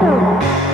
そ。